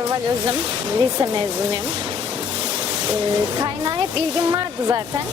Şevval Özüm, lise mezunuyum. Ee, kaynağa hep ilgim vardı zaten.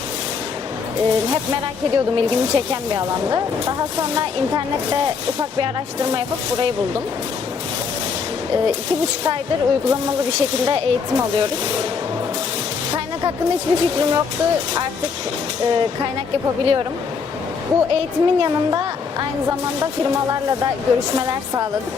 Ee, hep merak ediyordum, ilgimi çeken bir alandı. Daha sonra internette ufak bir araştırma yapıp burayı buldum. Ee, iki buçuk aydır uygulamalı bir şekilde eğitim alıyoruz. Kaynak hakkında hiçbir fikrim yoktu. Artık e, kaynak yapabiliyorum. Bu eğitimin yanında aynı zamanda firmalarla da görüşmeler sağladık.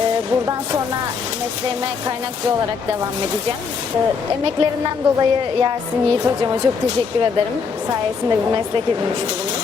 Ee, Buradan sonra mesleğime kaynakçı olarak devam edeceğim. Ee, Emeklerinden dolayı Yasin Yiğit hocama çok teşekkür ederim. Sayesinde bir meslek edinmiş bulundum.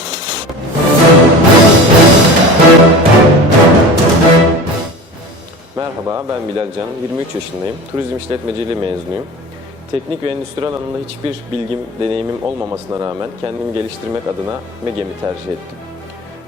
Merhaba, ben Bilal Can. 23 yaşındayım. Turizm işletmeciliği mezunuyum. Teknik ve endüstri alanında hiçbir bilgim, deneyimim olmamasına rağmen kendimi geliştirmek adına MEGEM'i tercih ettim.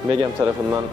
MEGEM tarafından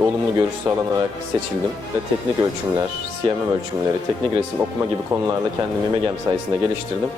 olumlu görüş sağlanarak seçildim ve teknik ölçümler, CMM ölçümleri, teknik resim okuma gibi konularda kendimi MEGEM sayesinde geliştirdim.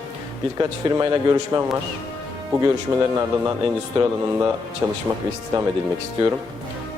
Birkaç firmayla görüşmem var. Bu görüşmelerin ardından endüstri alanında çalışmak ve istihdam edilmek istiyorum.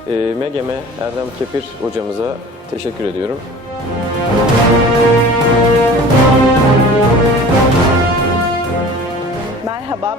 E, MEGEM'e Erdem Kepir hocamıza teşekkür ediyorum. Merhaba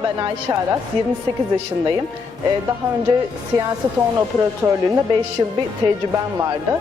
ben Ayşe Aras, 28 yaşındayım. Ee, Daha önce siyasi ton operatörlüğünde 5 yıl bir tecrübem vardı.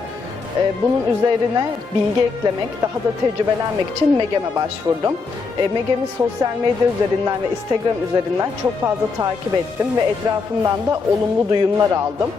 Ee, Bunun üzerine bilgi eklemek, daha da tecrübelenmek için MEGEM'e başvurdum. Ee, MEGEM'i sosyal medya üzerinden ve Instagram üzerinden çok fazla takip ettim ve etrafımdan da olumlu duyumlar aldım.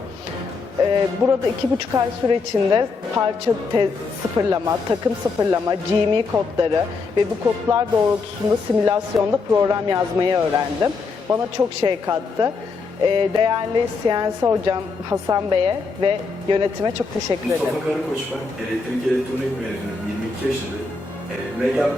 Ee, Burada iki buçuk ay süre içinde parça te- sıfırlama, takım sıfırlama, GME kodları ve bu kodlar doğrultusunda simülasyonda program yazmayı öğrendim. Bana çok şey kattı. Ee, Değerli CNC hocam Hasan Bey'e ve yönetime çok teşekkür ederim. Mustafa Karakoç ben. Elektrik elektronik mezunuyum. 22 yaşındayım. E, Megam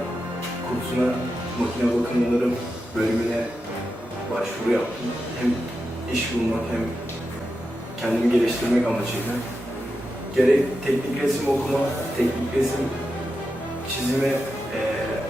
kursuna makine bakımları bölümüne başvuru yaptım. Hem iş bulmak hem kendimi geliştirmek amacıyla. Gerek teknik resim okuma, teknik resim çizimi, e,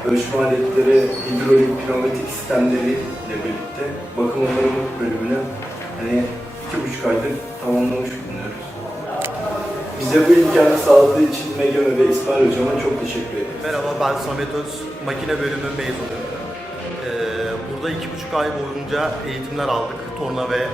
ölçme aletleri, hidrolik, pneumatik sistemleri ile birlikte bakım onarımı bölümünü hani iki buçuk aydır tamamlamış bulunuyoruz. Bize bu imkanı sağladığı için Megame ve İsmail Hocama çok teşekkür ederim. Merhaba ben Samet Öz, makine bölümü mezunuyum. Ee, burada iki buçuk ay boyunca eğitimler aldık torna ve e,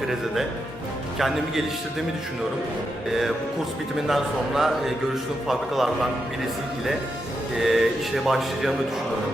frezede. Kendimi geliştirdiğimi düşünüyorum. Ee, bu kurs bitiminden sonra e, görüştüğüm fabrikalardan birisiyle e, işe başlayacağımı düşünüyorum.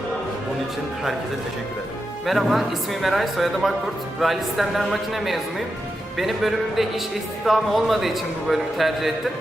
Onun için herkese teşekkür ederim. Merhaba, ismim Eray, soyadım Akkurt. Raylı Sistemler Makine mezunuyum. Benim bölümümde iş istihdamı olmadığı için bu bölümü tercih ettim.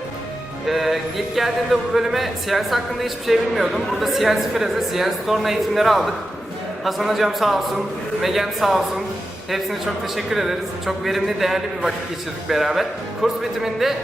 Ee, ilk geldiğimde bu bölüme CNC hakkında hiçbir şey bilmiyordum. Burada CNC freze, CNC torna eğitimleri aldık. Hasan hocam sağ olsun, Megem sağ olsun. Hepsine çok teşekkür ederiz. Çok verimli, değerli bir vakit geçirdik beraber. Kurs bitiminde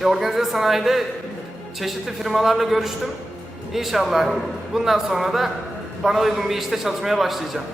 e, organize sanayide çeşitli firmalarla görüştüm. İnşallah bundan sonra da bana uygun bir işte çalışmaya başlayacağım.